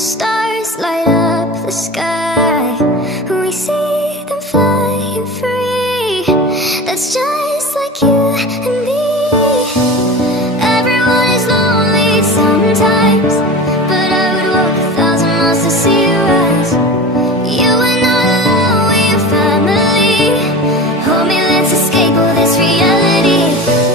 stars light up the sky.